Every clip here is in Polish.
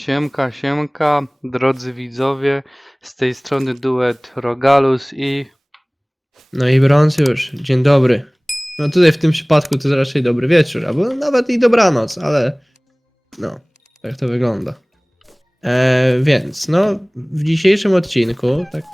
Siemka, siemka, drodzy widzowie, z tej strony duet Rogalus i No i Brącjusz, dzień dobry. No tutaj w tym przypadku to raczej dobry wieczór, albo nawet i dobranoc, ale no, tak to wygląda. E, więc, no, w dzisiejszym odcinku tak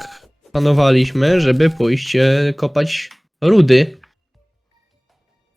planowaliśmy, żeby pójść e, kopać rudy.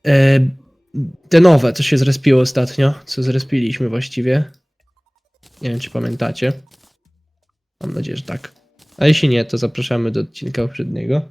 E, te nowe, co się zrespiło ostatnio, co zrespiliśmy właściwie. Nie wiem, czy pamiętacie. Mam nadzieję, że tak. A jeśli nie, to zapraszamy do odcinka poprzedniego.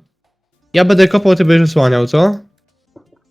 Ja będę kopał, ty będziesz osłaniał, co?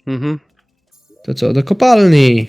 mhm. To co, do kopalni.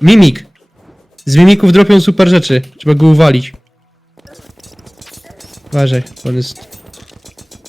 Mimik! Z mimików dropią super rzeczy. Trzeba go uwalić. Uważaj, on jest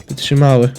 wytrzymały.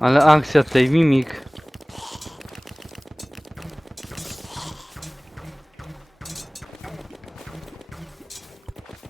Ale akcja tej mimik.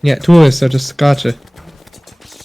Nie, tu jest, czas skacze.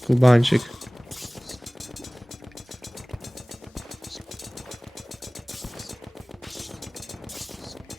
Kubańczyk.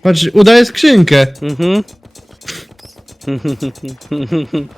Patrz, udaje skrzynkę. Mhm.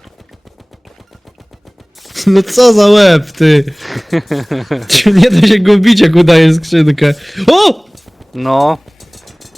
No co za łeb, ty. Nie da się go bić, jak udaje skrzynkę. O! No,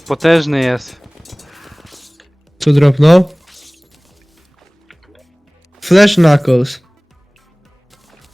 potężny jest. Co dropnął? Flash Knuckles.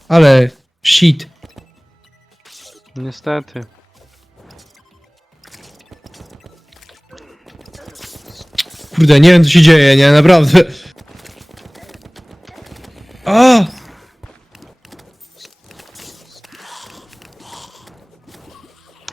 Ale shit. Niestety. Kurde, nie wiem co się dzieje, nie? Naprawdę. A!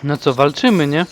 No co, walczymy, nie?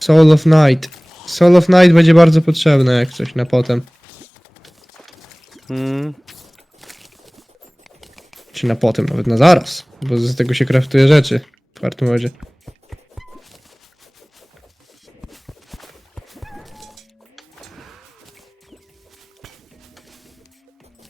Soul of Night. Soul of Night będzie bardzo potrzebne jak coś na potem. Mm. Czy na potem, nawet na zaraz. Bo z tego się kraftuje rzeczy. W czwartym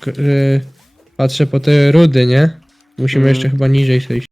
razie. K- y, patrzę po te rudy, nie? Musimy Mm. jeszcze chyba niżej zejść.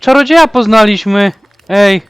Czarodzieja poznaliśmy! Ej,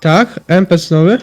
Tak? MPS nowy?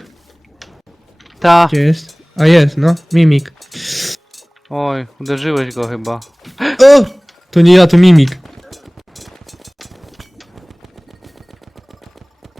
ta. Gdzie jest? A jest, no. Mimik. Oj, uderzyłeś go chyba. O! To nie ja, to mimik.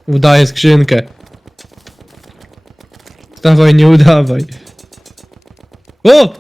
Udaję skrzynkę. Dawaj, nie udawaj. O!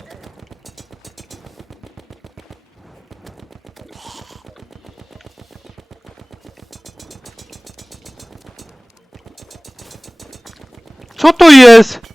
Co to jest?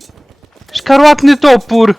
Szkarłatny topór!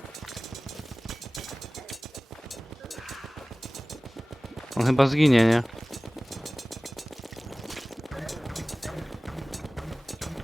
On chyba zginie, nie?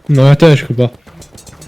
No ja też chyba.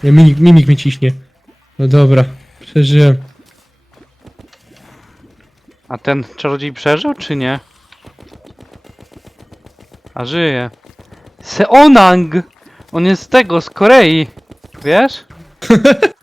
Nie, mimik, mimik mi ciśnie. No dobra, przeżyłem. A ten czarodziej przeżył, czy nie? A żyje. Seonang! On jest z tego, z Korei. Wiesz?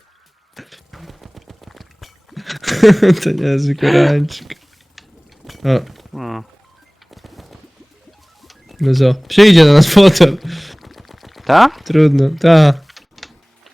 to niezły korańczyk. O, O. no co? Przyjdzie do nas potem. Ta? Trudno. Ta,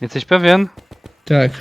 Jesteś pewien? tak.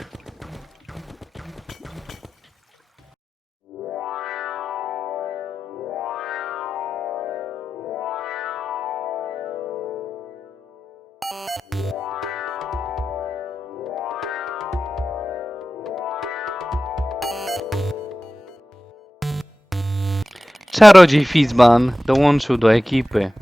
Czarodziej Fizban dołączył do ekipy.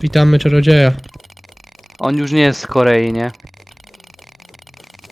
Witamy czarodzieja. On już nie jest z Korei, nie?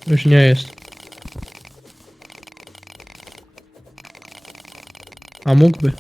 Już nie jest. A mógłby.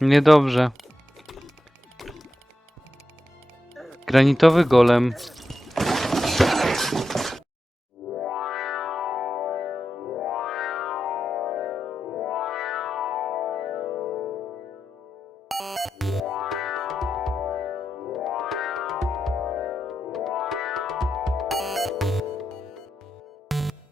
Niedobrze. Granitowy golem.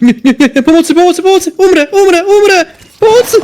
Nie, nie, nie, nie, pomocy, pomocy, pomocy! Umrę, umrę, umrę! Pomocy!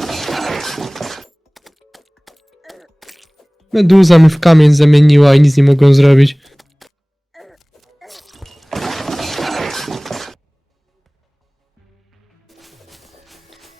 Meduza mi w kamień zamieniła i nic nie mogłem zrobić.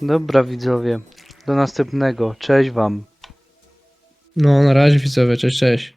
Dobra widzowie. Do następnego. Cześć wam. No, na razie widzowie, cześć, cześć.